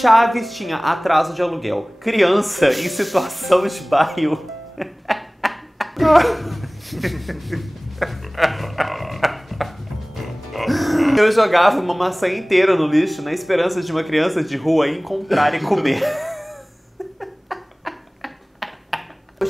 Chaves tinha atraso de aluguel. Criança em situação de barril. Eu jogava uma maçã inteira no lixo na esperança de uma criança de rua encontrar e comer.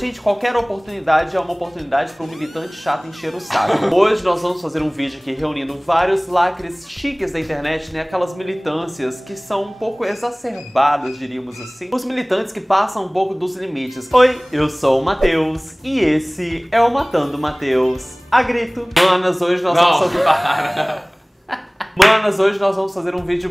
Gente, qualquer oportunidade é uma oportunidade para um militante chato encher o saco. Hoje nós vamos fazer um vídeo aqui reunindo vários lacres chiques da internet, né? Aquelas militâncias que são um pouco exacerbadas, diríamos assim. Os militantes que passam um pouco dos limites. Oi, eu sou o Matheus e esse é o Matando Matheus. A grito. Manas, hoje nós Não, vamos... Manas, hoje nós vamos fazer um vídeo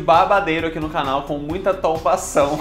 babadeiro aqui no canal com muita tompação.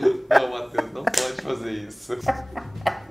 Não, Matheus, não pode fazer isso.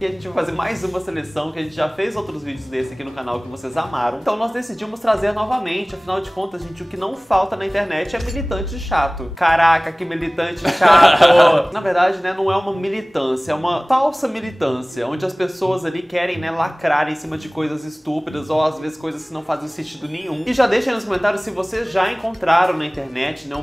E a gente vai fazer mais uma seleção, que a gente já fez outros vídeos desse aqui no canal que vocês amaram. Então nós decidimos trazer novamente, afinal de contas, gente, o que não falta na internet é militante chato. Caraca, que militante chato! na verdade, né, não é uma militância, é uma falsa militância, onde as pessoas ali querem, né, lacrar em cima de coisas estúpidas ou às vezes coisas que não fazem sentido nenhum. E já deixa aí nos comentários se vocês já encontraram na internet, né, um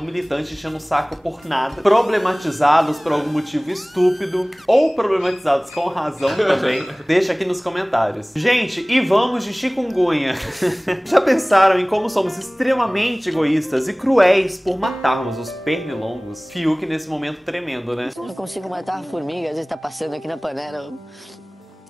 militante enchendo o saco por nada, problematizados por algum motivo estúpido ou problematizados com razão também. Deixa aqui nos comentários. Gente, e vamos de chikungunya. Já pensaram em como somos extremamente egoístas e cruéis por matarmos os pernilongos? Fiuk nesse momento tremendo, né? Não consigo matar a formiga, às vezes tá passando aqui na panela,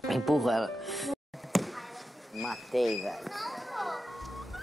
eu empurro ela. Matei, velho.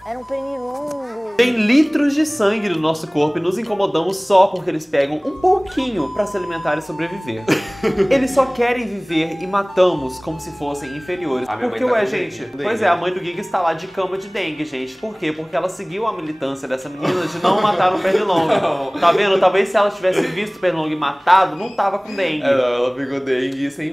Era um pernilongo. Tem litros de sangue no nosso corpo e nos incomodamos só porque eles pegam um pouquinho pra se alimentar e sobreviver. eles só querem viver e matamos como se fossem inferiores. Porque, tá ué, gente, dengue. pois é, a mãe do Giga está lá de cama de dengue, gente. Por quê? Porque ela seguiu a militância dessa menina de não matar o pernilongo. Não. Tá vendo? Talvez se ela tivesse visto o pernilongo e matado, não tava com dengue. É, ela pegou dengue sem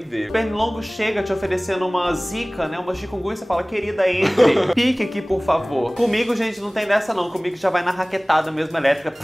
ver. O pernilongo chega te oferecendo uma zika, né? Uma chikungunya, você fala, querida, entre. Pique aqui, por favor. Comigo, gente, não tem dessa não. Comigo já vai na raquetada mesmo elétrica.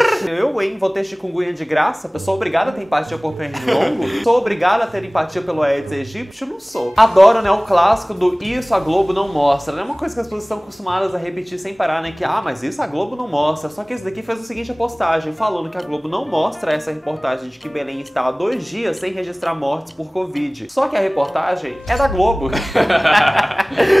Eu, hein, vou ter chikungunya de graça? Eu sou obrigada a ter empatia por pernilongo? sou obrigada a ter empatia pelo Aedes aegypti? Não sou. Adoro, né, o clássico do isso a Globo não mostra. É uma coisa que as pessoas estão acostumadas a repetir sem parar, né? Que, ah, mas isso a Globo não mostra. Só que esse daqui fez o seguinte postagem, falando que a Globo não mostra essa reportagem de que Belém está há dois dias sem registrar mortes por Covid. Só que a reportagem é da Globo.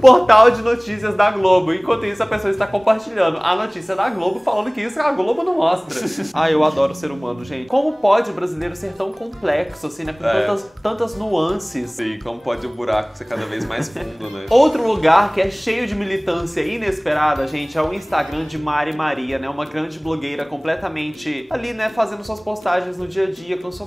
Portal de notícias da Globo. Enquanto isso, a pessoa está compartilhando a notícia da Globo falando que isso a Globo não mostra. ah, eu adoro ser humano, gente. Como pode o brasileiro ser tão complexo, assim, né? Com É. tantas, tantas nuances. Sim, como pode o buraco ser cada vez mais fundo, né? Outro lugar que é cheio de militância inesperada, gente, é o Instagram de Mari Maria, né? Uma grande blogueira completamente ali, né? Fazendo suas postagens no dia a dia, com sua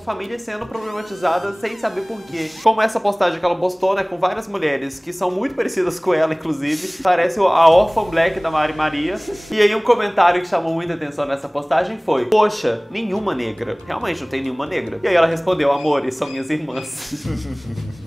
família sendo problematizada sem saber por quê. Como essa postagem que ela postou, né? Com várias mulheres que são muito parecidas com ela, inclusive. Parece a Orphan Black da Mari Maria. E aí um comentário que chamou muita atenção nessa postagem foi: Poxa, nenhuma negra. Realmente não tem nenhuma negra. E aí ela respondeu: Amores, são minhas irmãs.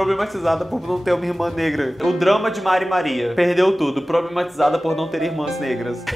Problematizada por não ter uma irmã negra. O drama de Mari Maria. Perdeu tudo. Problematizada por não ter irmãs negras.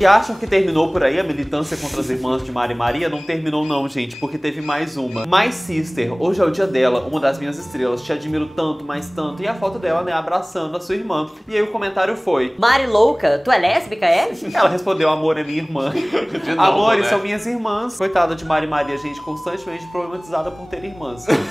E acham que terminou por aí a militância contra as irmãs de Mari Maria? Não terminou não, gente, porque teve mais uma. My Sister, hoje é o dia dela, uma das minhas estrelas. Te admiro tanto, mais tanto. E a foto dela, né, abraçando a sua irmã. E aí o comentário foi... Mari louca, tu é lésbica, é? Ela respondeu, amor é minha irmã. Novo, Amores, né? são minhas irmãs. Coitada de Mari Maria, gente, constantemente problematizada por ter irmãs.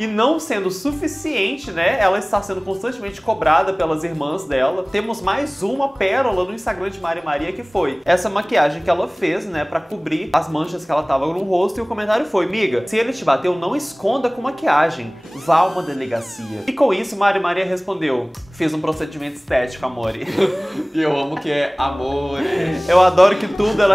e não sendo suficiente, né? Ela está sendo constantemente cobrada pelas irmãs dela. Temos mais uma pérola no Instagram de Mari Maria que foi essa maquiagem que ela fez, né, Pra cobrir as manchas que ela tava no rosto. E o comentário foi: Miga, se ele te bateu, não esconda com maquiagem. Vá a uma delegacia. E com isso, Mari Maria respondeu: Fiz um procedimento estético, amore. E eu amo que é amor. Eu adoro que tudo ela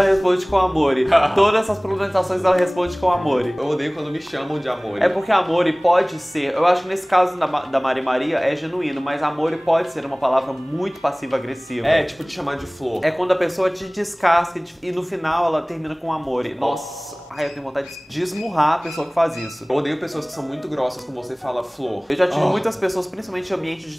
responde com amore. Todas essas problematizações ela responde com amore. Eu odeio quando me chamam de amor. É porque amore pode ser, eu acho que nesse caso da, da Mari Maria é genuíno, mas amore pode ser uma palavra muito passiva-agressiva. É, tipo te chamar de flor. É quando a pessoa te descasca e e no final ela termina com amore. Nossa, ai, eu tenho vontade de esmurrar a pessoa que faz isso. Eu odeio pessoas que são muito grossas com você e fala flor. Eu já tive Oh. muitas pessoas, principalmente em ambiente de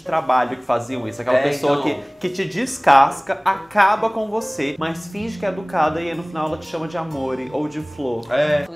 trabalho, que faziam isso. Aquela É, pessoa então. que, que te descasca, acaba com você, mas finge que é educada e aí no final ela te chama de amore ou de flor. É.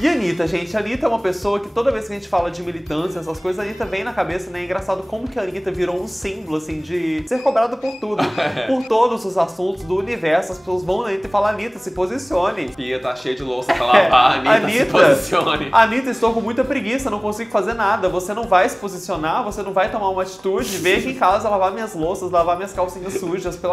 E a Anitta, gente, a Anitta é uma pessoa que toda vez que a gente fala de militância, essas coisas, a Anitta vem na cabeça, né? É engraçado como que a Anitta virou um símbolo, assim, de ser cobrada por tudo. por todos os assuntos do universo. As pessoas vão na Anitta e falam, Anitta, se posicione. Pia tá cheia de louça pra lavar, Anitta, se Anitta, posicione. Anitta, estou com muita preguiça, não consigo fazer nada. Você não vai se posicionar, você não vai tomar uma atitude. Aqui em casa lavar minhas louças, lavar minhas calcinhas sujas, pelo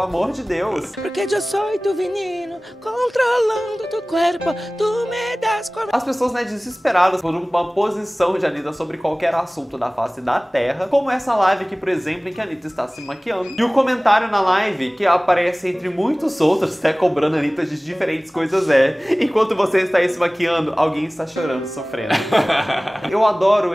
amor de Deus. Porque eu sou tu veneno, controlando tu corpo, tu me das cor... As pessoas, né, desesperadas por uma posição de Anitta sobre qualquer assunto da face da Terra, como essa live aqui, por exemplo, em que a Anitta está se maquiando. E o comentário na live, que aparece entre muitos outros, até cobrando a Anitta de diferentes coisas, é: enquanto você está aí se maquiando, alguém está chorando, sofrendo. Eu adoro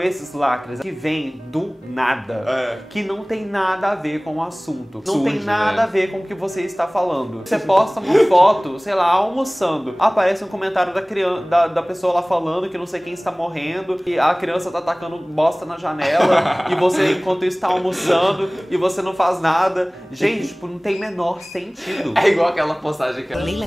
esses lacres que vêm do nada, É. que não tem nada a ver com o assunto, não tem Surge, nada né? a ver com o que você está falando. Você posta uma foto, sei lá, almoçando, aparece um comentário da criança, da, da pessoa lá falando que não sei quem está morrendo, e a criança tá atacando bosta na janela, e você, enquanto isso, está almoçando, e você não faz nada. Gente, tipo, não tem menor sentido. É igual aquela postagem que... Leila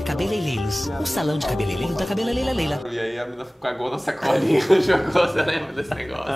Cabeleireiros, um salão de cabeleireiro da Cabeleleila Leila. E aí a menina cagou na sacolinha jogou, você lembra desse negócio?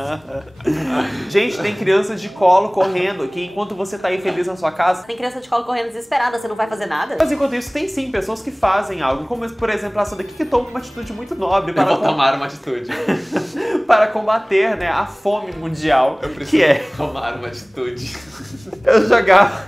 Gente, tem crianças de colo correndo, que enquanto você tá aí feliz na sua casa, Tem criança de colo correndo desesperada, você não vai fazer nada? mas enquanto isso, tem sim pessoas que fazem algo, como por exemplo essa daqui que toma uma atitude muito nobre para, com- tomar uma atitude. para combater né, a fome mundial, Eu preciso que é tomar uma atitude. eu jogava,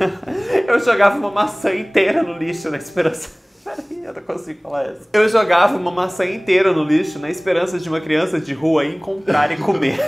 eu jogava uma maçã inteira no lixo na esperança. Peraí, eu não consigo falar essa. Eu jogava uma maçã inteira no lixo na esperança de uma criança de rua encontrar e comer.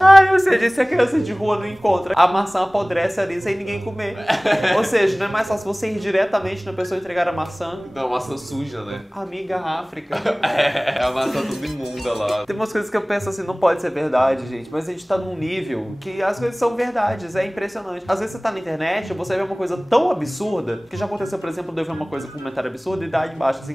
Ai, ou seja, se a criança de rua não encontra, a maçã apodrece ali sem ninguém comer. Ou seja, não é mais fácil você ir diretamente na pessoa entregar a maçã. Não, maçã suja, né? Amiga África. É a maçã toda imunda lá. Tem umas coisas que eu penso assim, não pode ser verdade, gente. Mas a gente tá num nível que as coisas são verdades, é impressionante. Às vezes você tá na internet e você vê uma coisa tão absurda, que já aconteceu, por exemplo, de eu ver uma coisa com um comentário absurdo e dar embaixo assim,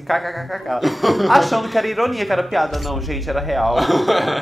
kkkk, achando que era ironia, que era piada. Não, gente, era real.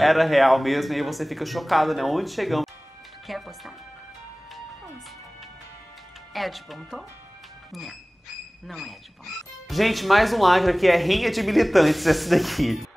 Era real mesmo, e aí você fica chocado, né? Onde chegamos? Quer apostar? Vamos. É de bom tom? Não. Não é de bom tom. Gente, mais um lacre aqui é rinha de militantes, esse daqui.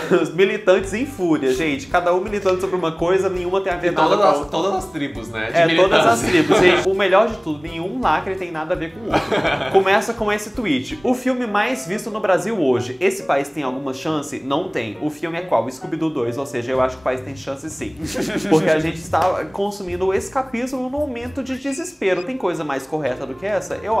Os militantes em fúria, gente. Cada um militando sobre uma coisa, nenhuma tem a ver todas com a as, outra. todas as tribos, né? De É, todas as militância. tribos. Gente, o melhor de tudo, nenhum lacre tem nada a ver com o outro. Começa com esse tweet. O filme mais visto no Brasil hoje. Esse país tem alguma chance? Não tem. O filme é qual? Scooby-Doo 2, ou seja, eu acho que o país tem chance sim. Porque a gente está consumindo o escapismo num momento de desespero. Tem coisa mais correta do que essa? Eu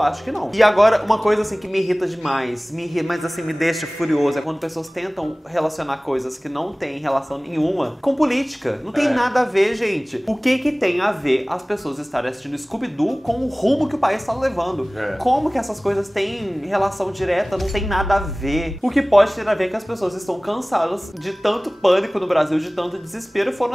acho que não. E agora, uma coisa assim que me irrita demais, me irrita, mas assim, me deixa furioso, é quando pessoas tentam relacionar coisas que não têm relação nenhuma com política. Não tem É. nada a ver, gente. O que que tem a ver as pessoas estarem assistindo Scooby-Doo com o rumo que o país está levando? É. Como que essas coisas têm relação direta? Não tem nada a ver. O que pode ter a ver é que as pessoas estão cansadas de tanto pânico no Brasil, de tanto desespero e foram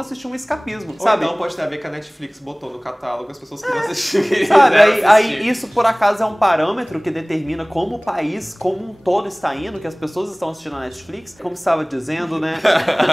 assistir um escapismo, Ou sabe? então pode ter a ver que a Netflix botou no catálogo as pessoas queriam assistir. Sabe, aí, quiseram aí assistir. isso por acaso é um parâmetro que determina como o país como um todo está indo, que as pessoas estão assistindo a Netflix, como estava dizendo, né?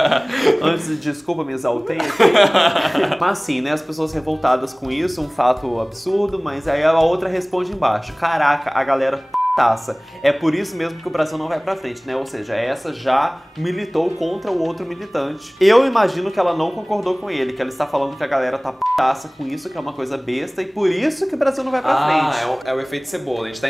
Antes, desculpa, me exaltei aqui. Mas sim, né? As pessoas revoltadas com isso, um fato absurdo, mas aí a outra responde embaixo. Caraca, a galera taça. É por isso mesmo que o Brasil não vai pra frente, né? Ou seja, essa já militou contra o outro militante. Eu imagino que ela não concordou com ele, que ela está falando que a galera tá taça com isso, que é uma coisa besta, e por isso que o Brasil não vai pra Ah, frente. é o, é o efeito cebola. A gente tá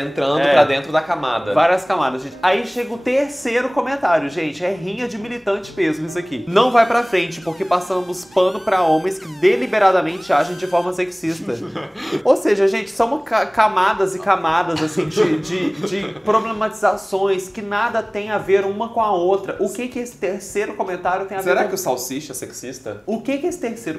entrando É. pra dentro da camada. Várias camadas, gente. Aí chega o terceiro comentário, gente. É rinha de militante mesmo isso aqui. Não vai pra frente, porque passamos pano pra homens que deliberadamente agem de forma sexista. Ou seja, gente, são ca- camadas e camadas, assim, de, de, de problematizações que nada tem a ver uma com a outra. O que que esse terceiro comentário tem a ver Será com... que o salsicha é sexista? O que que esse terceiro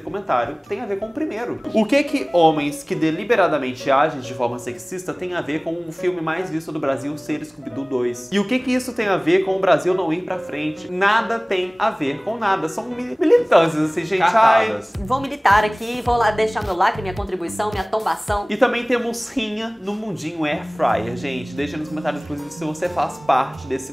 comentário tem a ver com o primeiro. O que que homens que deliberadamente agem de forma sexista tem a ver com o filme mais visto do Brasil ser Scooby-Doo 2? E o que que isso tem a ver com o Brasil não ir pra frente? Nada tem a ver com nada. São mi- militâncias, assim, gente. Ai. Vou militar aqui, vou lá deixar meu like, minha contribuição, minha tombação. E também temos rinha no mundinho Air Fryer, gente. Deixa nos comentários, inclusive, se você faz parte desse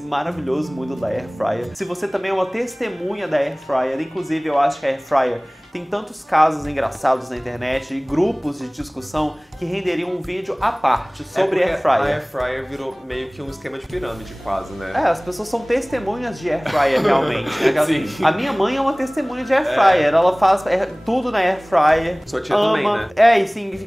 maravilhoso mundo da Air Fryer. Se você também é uma testemunha da Air Fryer. Inclusive, eu acho que a Air Fryer tem tantos casos engraçados na internet e grupos de discussão que renderiam um vídeo à parte sobre é Air porque A Fryer. Air Fryer virou meio que um esquema de pirâmide, quase, né? É, as pessoas são testemunhas de Air Fryer, realmente. né? Sim. A minha mãe é uma testemunha de Air Fryer. Ela faz é, tudo na Air Fryer. Sua tia ama, também, né? É, e sim, e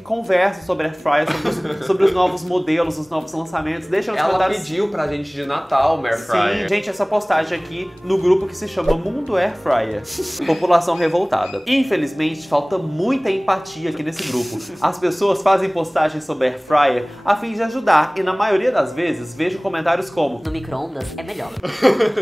conversa sobre Air Fryer, sobre os, sobre os novos modelos, os novos lançamentos. Deixa nos Ela comentários. pediu pra gente de Natal uma Air Sim, Fryer. gente, essa postagem aqui no grupo que se chama Mundo Air Fryer. População revoltada. Infelizmente, falta muita empatia aqui nesse grupo. As pessoas fazem postagens sobre Air Fryer a fim de ajudar, e na maioria das vezes vejo comentários como No micro-ondas é melhor.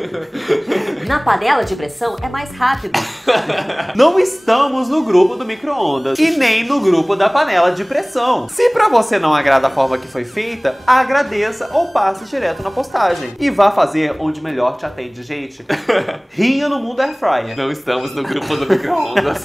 Na panela de pressão é mais rápido. Não estamos no grupo do micro-ondas e nem no grupo da panela de pressão. Se pra você não agrada a forma que foi feita, agradeça ou passe direto na postagem. E vá fazer onde melhor te atende, gente. Rinha no mundo air fryer. Não estamos no grupo do micro-ondas.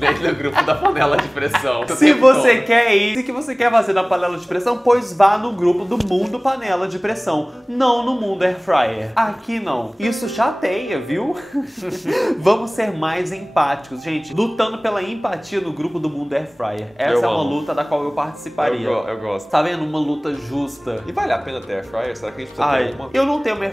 Nem no grupo da panela de pressão. Se você quer ir, se que você quer fazer na panela de pressão, pois vá no grupo do mundo panela de pressão, não no mundo air fryer. Aqui não. Isso chateia, viu? Vamos ser mais empáticos, gente. Lutando pela empatia no grupo do mundo air fryer. Essa Eu é uma amo. luta da qual eu Eu, participaria. go- eu gosto. Tá vendo? Uma luta justa. E vale a pena ter Air Fryer? Será que a gente precisa Ai, ter uma? eu não tenho air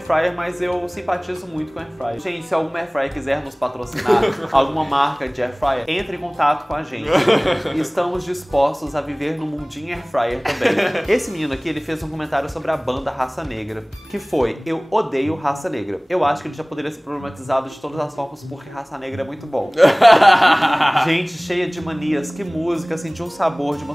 fryer, mas eu simpatizo muito com air fryer. Gente, se alguma air fryer quiser nos patrocinar, alguma marca de air fryer, entre em contato com a gente. Estamos dispostos a viver no mundinho air fryer também. Esse menino aqui, ele fez um comentário sobre a banda Raça Negra, que foi: "Eu odeio Raça Negra". Eu acho que ele já poderia ser problematizado de todas as formas porque Raça Negra é muito bom. Gente cheia de manias, que música, assim, de um sabor, de uma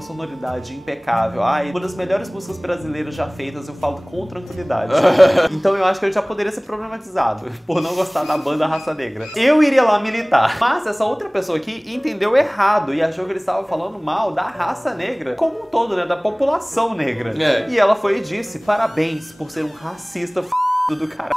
sonoridade impecável. Ai, uma das melhores músicas brasileiras já feitas, eu falo com tranquilidade. então eu acho que ele já poderia ser problematizado por não gostar da banda Raça Negra. Eu iria lá militar. Mas essa outra pessoa aqui entendeu errado e achou que ele estava falando mal da raça negra como um todo, né? Da população negra. É. E ela foi e disse: parabéns por ser um racista f... do caralho.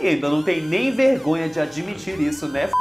E ainda não tem nem vergonha de admitir isso, né? f***?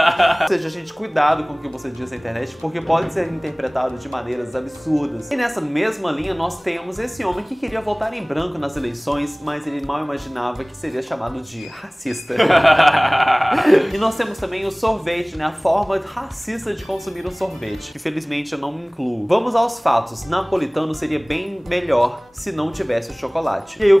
Ou seja, gente, cuidado com o que você diz na internet, porque pode ser interpretado de maneiras absurdas. E nessa mesma linha, nós temos esse homem que queria votar em branco nas eleições, mas ele mal imaginava que seria chamado de racista. e nós temos também o sorvete, né? A forma racista de consumir um sorvete, que felizmente eu não me incluo. Vamos aos fatos. Napolitano seria bem melhor se não tivesse o chocolate. E aí o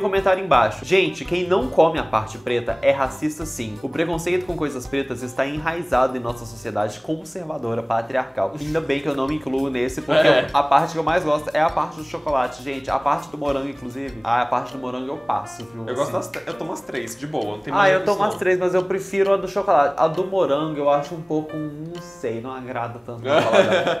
comentário embaixo. Gente, quem não come a parte preta é racista sim. O preconceito com coisas pretas está enraizado em nossa sociedade conservadora patriarcal. Ainda bem que eu não me incluo nesse, porque É. a parte que eu mais gosto é a parte do chocolate, gente. A parte do morango, inclusive. Ah, a parte do morango eu passo, viu? Eu gosto Assim. das tre- Eu tomo as três, de boa. Não tem Ah, eu tomo as três, mas eu prefiro a do chocolate. A do morango eu acho um pouco, não sei, não agrada tanto.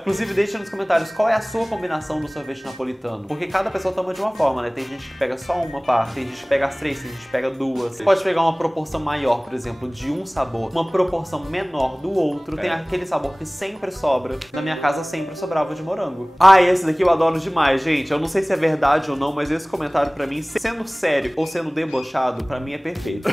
Inclusive, deixa nos comentários qual é a sua combinação do sorvete napolitano. Porque cada pessoa toma de uma forma, né? Tem gente que pega só uma parte, tem gente que pega as três, tem gente que pega duas. Você pode pegar uma proporção maior, por exemplo, de um sabor, uma proporção menor do outro. Tem É. aquele sabor que sempre sobra. Na minha casa sempre sobrava de morango. Ah, esse daqui eu adoro demais, gente. Eu não sei se é verdade ou não, mas esse comentário pra mim, sendo sério ou sendo debochado, pra mim é perfeito.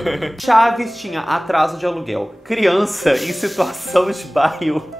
Chaves tinha atraso de aluguel. Criança em situação de barril.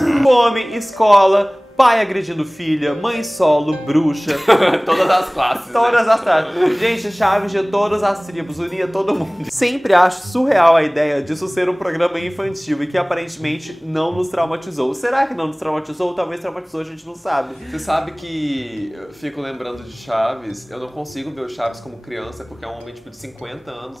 Fome, escola, pai agredindo filha, mãe solo, bruxa. Todas as classes. né? Todas as tribos. Gente, Chaves de todas as tribos, unia todo mundo. Sempre acho surreal a ideia disso ser um programa infantil e que aparentemente não nos traumatizou. Será que não nos traumatizou? Talvez traumatizou, a gente não sabe. Você sabe que eu fico lembrando de Chaves, eu não consigo ver o Chaves como criança, porque é um homem tipo de 50 anos.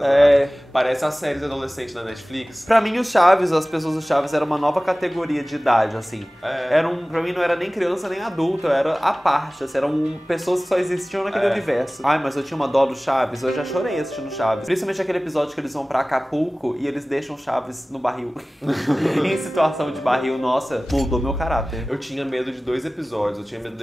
É. Parece as séries adolescentes da Netflix. Pra mim, os Chaves, as pessoas do Chaves, era uma nova categoria de idade, assim. É. Era um, pra mim, não era nem criança nem adulto, era a parte, assim, eram pessoas que só existiam naquele É. universo. Ai, mas eu tinha uma dó do Chaves, eu já chorei assistindo Chaves. Principalmente aquele episódio que eles vão pra Acapulco e eles deixam Chaves no barril. em situação de barril, nossa, mudou meu caráter. Eu tinha medo de dois episódios. Eu tinha medo do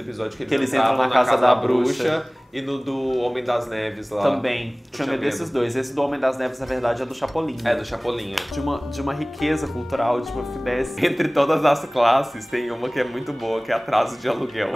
episódio que eles, Que eles entram entravam na casa da bruxa. E no do Homem das Neves lá. Também. Tinha medo desses dois. Esse do Homem das Neves, na verdade, é do Chapolin. É, do Chapolin. é. De uma, de uma riqueza cultural, de uma finesse. Entre todas as classes, tem uma que é muito boa, que é atraso de aluguel.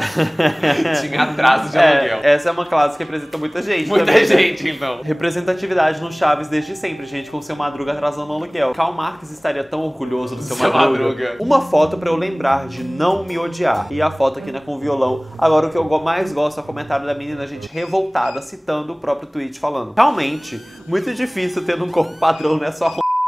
Tinha atraso de aluguel. É, essa é uma classe que representa muita gente. Muita também. gente, então. Representatividade no Chaves desde sempre, gente, com o seu Madruga atrasando o aluguel. Karl Marx estaria tão orgulhoso do seu, Seu Madruga. Madruga. Uma foto pra eu lembrar de não me odiar. E a foto aqui né, com o violão. Agora, o que eu mais gosto é o comentário da menina, gente, revoltada, citando o próprio tweet, falando: Realmente, muito difícil tendo um corpo padrão nessa ro...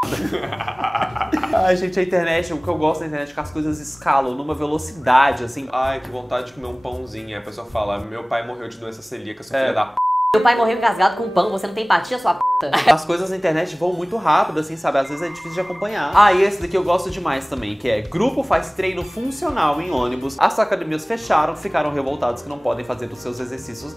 Ai, gente, a internet, o que eu gosto da internet é que as coisas escalam numa velocidade, assim. Ai, que vontade de comer um pãozinho. Aí a pessoa fala, meu pai morreu de doença celíaca, sua É. filha da p... Meu pai morreu engasgado com pão, você não tem empatia, sua p. As coisas na internet vão muito rápido, assim, sabe? Às vezes é difícil de acompanhar. Ah, e esse daqui eu gosto demais também, que é grupo faz treino funcional em ônibus. As academias fecharam, ficaram revoltados que não podem fazer os seus exercícios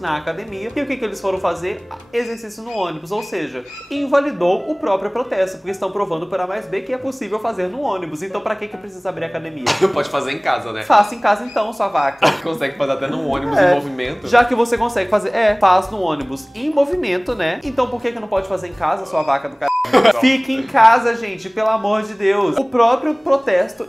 na academia. E o que, que eles foram fazer? Exercício no ônibus. Ou seja, invalidou o próprio protesto, porque estão provando por A mais B que é possível fazer no ônibus. Então pra que, que precisa abrir academia? Pode fazer em casa, né? Faça em casa então, sua vaca. Consegue fazer até num ônibus É. em movimento. Já que você consegue fazer, é, faz no ônibus em movimento, né? Então por que que não pode fazer em casa, sua vaca do cara? Fique em casa, gente, pelo amor de Deus. O próprio protesto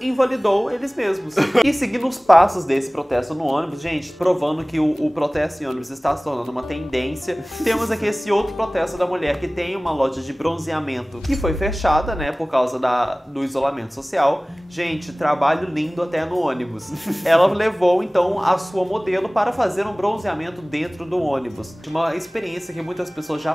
invalidou eles mesmos. E seguindo os passos desse protesto no ônibus, gente, provando que o, o protesto em ônibus está se tornando uma tendência, temos aqui esse outro protesto da mulher que tem uma loja de bronzeamento que foi fechada, né, por causa da, do isolamento social. Gente, trabalho lindo até no ônibus. Ela levou, então, a sua modelo para fazer um bronzeamento dentro do ônibus. Uma experiência que muitas pessoas já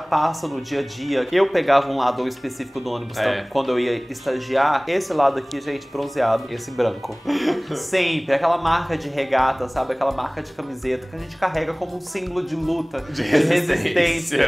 passam no dia a dia. Eu pegava um lado específico do ônibus É. tam- quando eu ia estagiar. Esse lado aqui, gente, bronzeado. Esse branco. Sempre. Aquela marca de regata, sabe? Aquela marca de camiseta que a gente carrega como um símbolo de luta, de, resistência.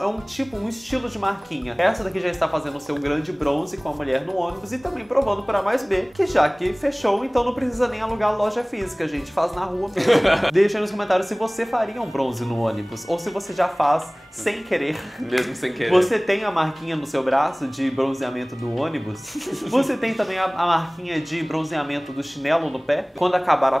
É um tipo, um estilo de marquinha. Essa daqui já está fazendo o seu grande bronze com a mulher no ônibus e também provando para mais B que já que fechou, então não precisa nem alugar loja física, gente. Faz na rua mesmo. Deixa aí nos comentários se você faria um bronze no ônibus ou se você já faz sem querer. Mesmo sem querer. Você tem a marquinha no seu braço de bronzeamento do ônibus? Você tem também a, a marquinha de bronzeamento do chinelo no pé? Quando acabar a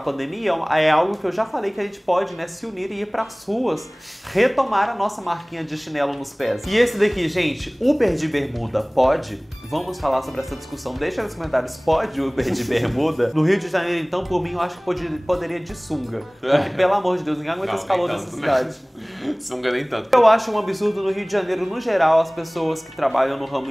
pandemia, é algo que eu já falei que a gente pode né, se unir e ir pras ruas, retomar a nossa marquinha de chinelo nos pés. E esse daqui, gente, Uber de bermuda pode? Vamos falar sobre essa discussão. Deixa nos comentários, pode Uber de bermuda? No Rio de Janeiro, então, por mim, eu acho que pode- poderia de sunga. Porque, pelo amor de Deus, ninguém aguenta Não, esse calor nem dessa cidade. Sunga nem tanto. Eu acho um absurdo no Rio de Janeiro, no geral, as pessoas que trabalham no ramo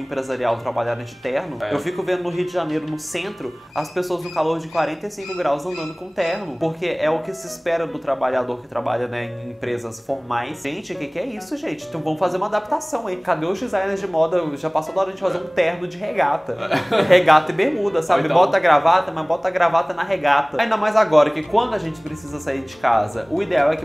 empresarial trabalharem de terno. É. Eu fico vendo no Rio de Janeiro, no centro, as pessoas no calor de 45 graus andando com terno. Porque é o que se espera do trabalhador que trabalha né, em empresas formais. Gente, o que, que é isso, gente? Então vamos fazer uma adaptação aí. Cadê os designers de moda? Já passou da hora de fazer um terno de regata. regata e bermuda, sabe? Então- Bota a gravata, mas bota a gravata na regata. Ainda mais agora que quando a gente precisa sair de casa, o ideal é que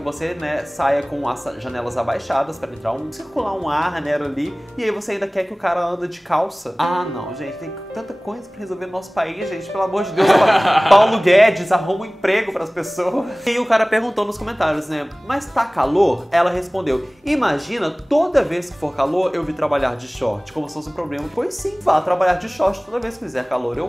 você, né, saia com as janelas abaixadas para entrar um circular um ar, né, ali, e aí você ainda quer que o cara anda de calça. Ah, não, gente, tem tanta coisa pra resolver no nosso país, gente, pelo amor de Deus. Pa- Paulo Guedes arruma um emprego pras pessoas. E o cara perguntou nos comentários, né, mas tá calor? Ela respondeu: "Imagina, toda vez que for calor, eu vir trabalhar de short, como se fosse um problema". Pois sim, vá trabalhar de short toda vez que fizer calor, eu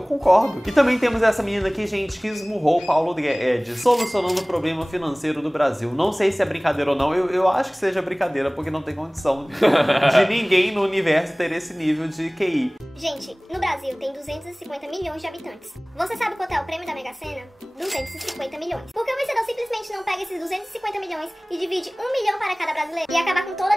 concordo. E também temos essa menina aqui, gente, que esmurrou o Paulo Guedes, solucionando o problema financeiro do Brasil. Não sei se é brincadeira ou não, eu, eu acho que seja brincadeira, porque não tem condição de ninguém no universo ter esse nível de QI. Gente, no Brasil tem 250 milhões de habitantes. Você sabe quanto é o prêmio da Mega Sena? 250 milhões. Por que o vencedor simplesmente não pega esses 250 milhões e divide um milhão para cada brasileiro e acabar com toda a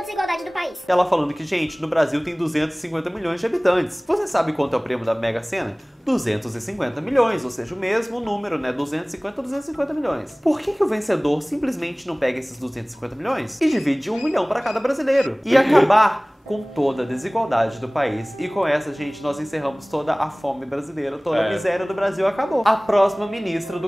desigualdade do país? Ela falando que, gente, no Brasil tem 250 milhões de habitantes. Você sabe quanto é o prêmio da Mega Sena? 250 milhões, ou seja, o mesmo número, né? 250, 250 milhões. Por que, que o vencedor simplesmente não pega esses 250 milhões e divide um milhão para cada brasileiro? E acabar com toda a desigualdade do país. E com essa, gente, nós encerramos toda a fome brasileira, toda a É. miséria do Brasil acabou. A próxima ministra do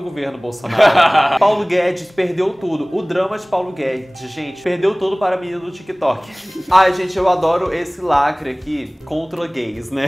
governo Bolsonaro. Paulo Guedes perdeu tudo. O drama de Paulo Guedes, gente, perdeu tudo para a menina do TikTok. Ai, gente, eu adoro esse lacre aqui contra gays, né?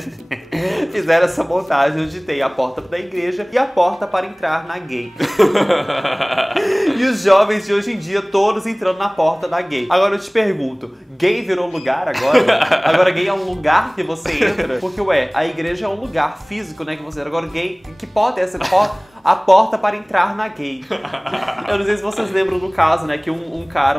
fizeram essa montagem onde tem a porta da igreja e a porta para entrar na gay. e os jovens de hoje em dia todos entrando na porta da gay. Agora eu te pergunto, gay virou lugar agora? Agora gay é um lugar que você entra? Porque, ué, a igreja é um lugar físico, né, que você entra. Agora gay, que porta é essa? Porta a porta para entrar na gay. Eu não sei se vocês lembram do caso, né, que um, um cara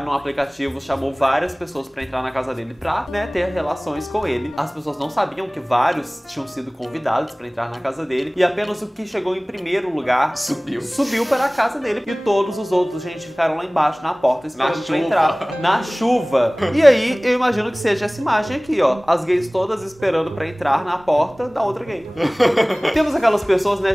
num aplicativo chamou várias pessoas para entrar na casa dele pra, né, ter relações com ele. As pessoas não sabiam que vários tinham sido convidados para entrar na casa dele e apenas o que chegou em primeiro lugar Subiu. subiu para a casa dele e todos os outros, gente, ficaram lá embaixo na porta esperando pra entrar na chuva. E aí, eu imagino que seja essa imagem aqui, ó, as gays todas esperando para entrar na porta da outra gay. Temos aquelas pessoas, né,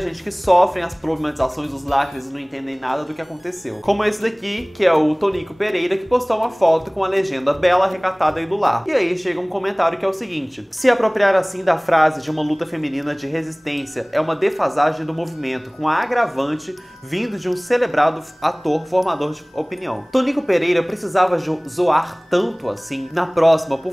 gente, que sofrem as problematizações dos lacres não entendem nada do que aconteceu. Como esse daqui, que é o Tonico Pereira, que postou uma foto com a legenda bela, recatada e do lar. E aí chega um comentário que é o seguinte: se apropriar assim da frase de uma luta feminina de resistência é uma defasagem do movimento, com a agravante vindo de um celebrado ator formador de opinião. Tonico Pereira precisava zoar tanto assim. Na próxima, por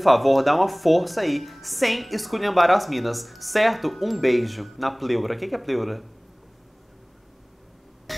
favor, dá uma força aí, sem esculhambar as minas. Certo? Um beijo na pleura. O que é pleura?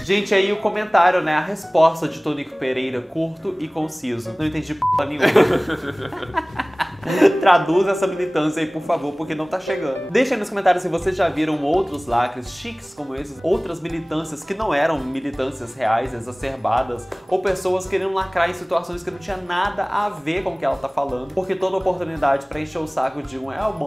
Gente, aí o comentário, né? A resposta de Tonico Pereira, curto e conciso. Não entendi p nenhuma. Traduz essa militância aí, por favor, porque não tá chegando. Deixa aí nos comentários se vocês já viram outros lacres chiques como esses, outras militâncias que não eram militâncias reais, exacerbadas, ou pessoas querendo lacrar em situações que não tinha nada a ver com o que ela tá falando, porque toda oportunidade pra encher o saco de um é uma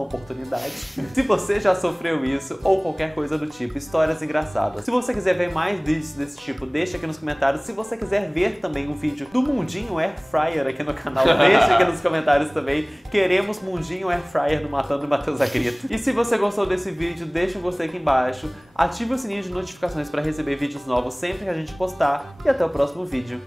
oportunidade. se você já sofreu isso, ou qualquer coisa do tipo, histórias engraçadas. Se você quiser ver mais vídeos desse tipo, deixa aqui nos comentários. Se você quiser ver também um vídeo do Mundinho Air Fryer aqui no canal, deixa aqui nos comentários também. Queremos Mundinho Air Fryer no Matando o Matheus Agrito. E se você gostou desse vídeo, deixa um gostei aqui embaixo. Ative o sininho de notificações para receber vídeos novos sempre que a gente postar. E até o próximo vídeo.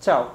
Tchau!